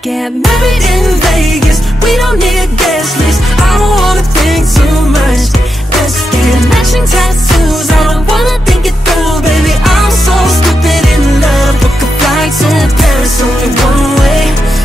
Get married in Vegas. We don't need a guest list. I don't wanna think too much. Let's get matching tattoos. I don't wanna think it through, baby. I'm so stupid in love. Book a flight to Paris, only one way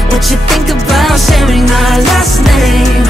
What you think about sharing my last name?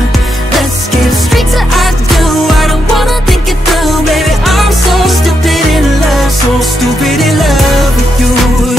Let's get straight to I do. I don't wanna think it through, baby. I'm so stupid in love So stupid in love with you.